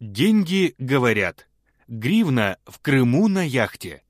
Деньги говорят. Гривна в Крыму на яхте.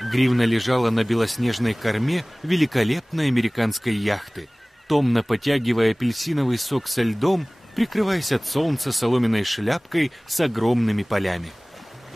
Гривна лежала на белоснежной корме великолепной американской яхты, томно потягивая апельсиновый сок со льдом, прикрываясь от солнца соломенной шляпкой с огромными полями.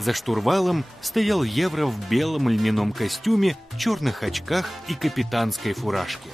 За штурвалом стоял Евро в белом льняном костюме, черных очках и капитанской фуражке.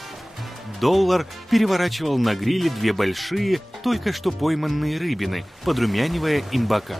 Доллар переворачивал на гриле две большие, только что пойманные рыбины, подрумянивая им бока.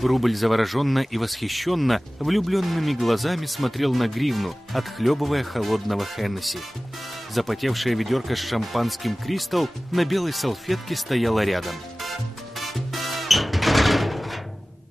Рубль завороженно и восхищенно влюбленными глазами смотрел на гривну, отхлебывая холодного Хеннесси. Запотевшая ведерко с шампанским «Кристалл» на белой салфетке стояла рядом.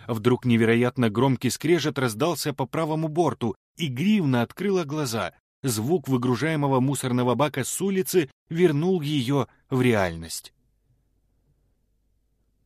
Вдруг невероятно громкий скрежет раздался по правому борту, и гривна открыла глаза. Звук выгружаемого мусорного бака с улицы вернул ее в реальность.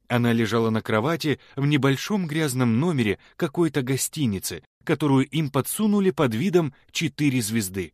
Она лежала на кровати в небольшом грязном номере какой-то гостиницы, которую им подсунули под видом четыре звезды.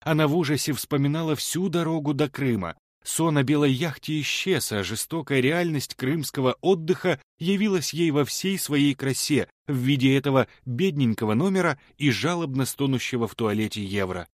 Она в ужасе вспоминала всю дорогу до Крыма. Сон о белой яхте исчез, а жестокая реальность крымского отдыха явилась ей во всей своей красе в виде этого бедненького номера и жалобно стонущего в туалете евро.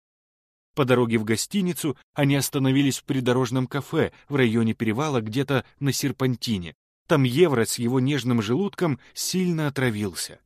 По дороге в гостиницу они остановились в придорожном кафе в районе перевала где-то на Серпантине. Там Евро с его нежным желудком сильно отравился.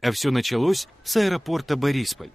А все началось с аэропорта Борисполь,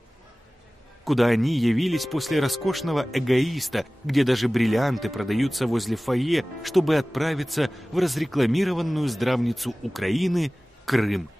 куда они явились после роскошного эгоиста, где даже бриллианты продаются возле фойе, чтобы отправиться в разрекламированную здравницу Украины Крым.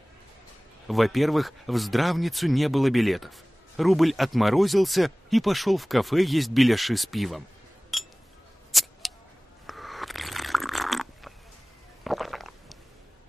Во-первых, в здравницу не было билетов. Рубль отморозился и пошел в кафе есть беляши с пивом.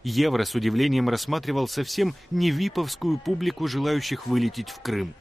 Евро с удивлением рассматривал совсем не виповскую публику, желающих вылететь в Крым.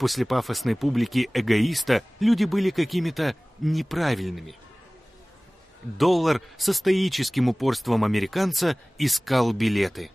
После пафосной публики эгоиста люди были какими-то неправильными. Доллар со стоическим упорством американца искал билеты.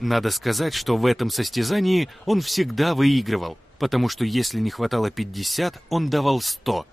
Надо сказать, что в этом состязании он всегда выигрывал, потому что если не хватало 50, он давал 100.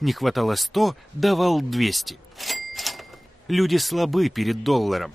Не хватало 100, давал 200. Люди слабы перед долларом.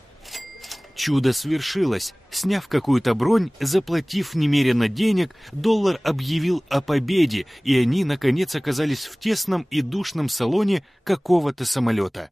Чудо свершилось. Сняв какую-то бронь, заплатив немерено денег, доллар объявил о победе, и они, наконец, оказались в тесном и душном салоне какого-то самолета.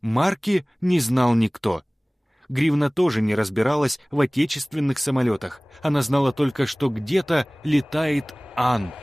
Марки не знал никто. Гривна тоже не разбиралась в отечественных самолетах. Она знала только, что где-то летает Ан —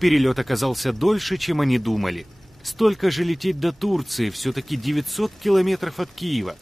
Перелет оказался дольше, чем они думали. Столько же лететь до Турции, все-таки 900 километров от Киева.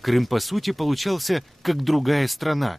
Крым, по сути, получался как другая страна.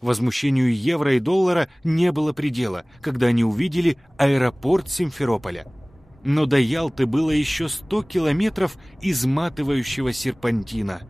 Возмущению евро и доллара не было предела, когда они увидели аэропорт Симферополя. Но до Ялты было еще 100 километров изматывающего серпантина.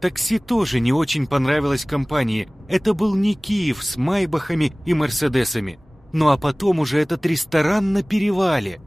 Такси тоже не очень понравилось компании. Это был не Киев с Майбахами и Мерседесами ну а потом уже этот ресторан на перевале.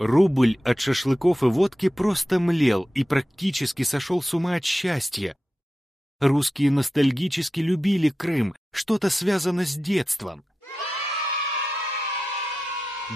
Рубль от шашлыков и водки просто млел и практически сошел с ума от счастья. Русские ностальгически любили Крым, что-то связано с детством.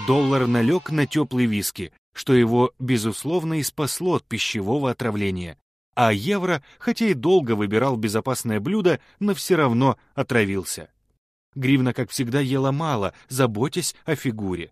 Доллар налег на теплый виски, что его, безусловно, и спасло от пищевого отравления. А евро, хотя и долго выбирал безопасное блюдо, но все равно отравился. Гривна, как всегда, ела мало, заботясь о фигуре.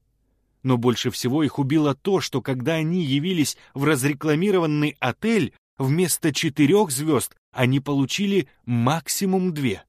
Но больше всего их убило то, что когда они явились в разрекламированный отель, вместо четырех звезд они получили максимум две.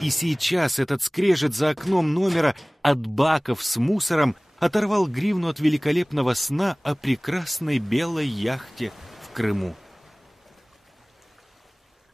И сейчас этот скрежет за окном номера от баков с мусором оторвал гривну от великолепного сна о прекрасной белой яхте в Крыму.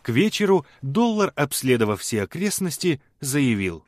К вечеру доллар, обследовав все окрестности, заявил.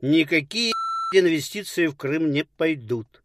Никакие инвестиции в Крым не пойдут.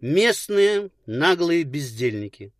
Местные наглые бездельники.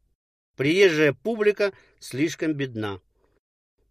Приезжая публика слишком бедна.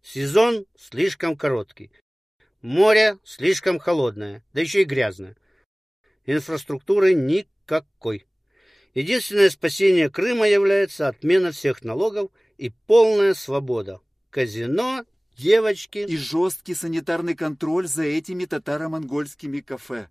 Сезон слишком короткий. Море слишком холодное, да еще и грязное. Инфраструктуры никакой. Единственное спасение Крыма является отмена всех налогов и полная свобода казино девочки. И жесткий санитарный контроль за этими татаро-монгольскими кафе.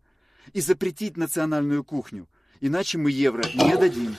И запретить национальную кухню. Иначе мы евро не дадим.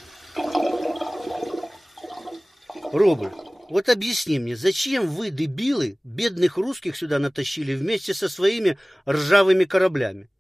Рубль, вот объясни мне, зачем вы, дебилы, бедных русских сюда натащили вместе со своими ржавыми кораблями?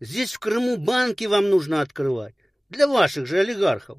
Здесь в Крыму банки вам нужно открывать. Для ваших же олигархов.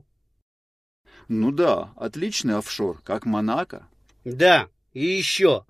Ну да, отличный офшор, как Монако. Да, и еще.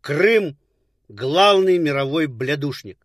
Крым — главный мировой блядушник.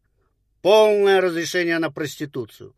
Полное разрешение на проституцию.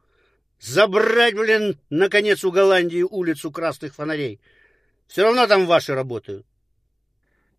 Забрать, блин, наконец, у Голландии улицу красных фонарей. Все равно там ваши работают.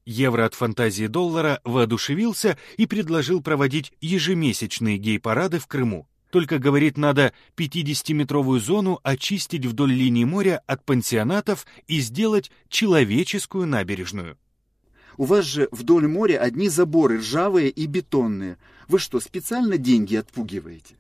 Евро от фантазии доллара воодушевился и предложил проводить ежемесячные гей-парады в Крыму. Только, говорит, надо 50-метровую зону очистить вдоль линии моря от пансионатов и сделать человеческую набережную. У вас же вдоль моря одни заборы ржавые и бетонные. Вы что, специально деньги отпугиваете?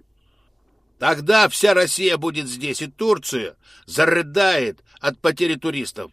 Тогда вся Россия будет здесь, и Турция зарыдает от потери туристов.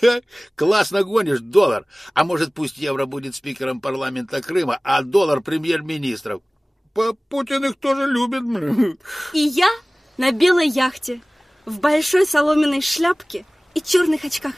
Ха, классно гонишь, доллар. А может, пусть евро будет спикером парламента Крыма, а доллар премьер-министров. Путин их тоже любит. И я на белой яхте, в большой соломенной шляпке и черных очках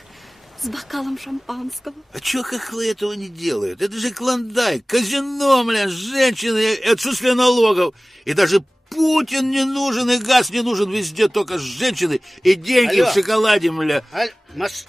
с бокалом шампанского. А чё хохлы этого не делают? Это же клондайк, казино, бля, женщины, отсутствие налогов. И даже Путин не нужен, и газ не нужен, везде только женщины и деньги Алло. в шоколаде, бля. Аль, маш...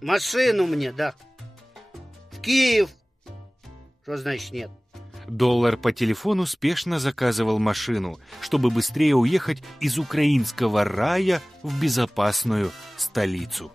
Машину мне, да. В Киев. Что значит нет? Доллар по телефону спешно заказывал машину, чтобы быстрее уехать из украинского рая в безопасную столицу.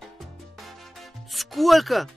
Сколько?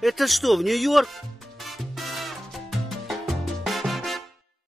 Это что, в Нью-Йорк?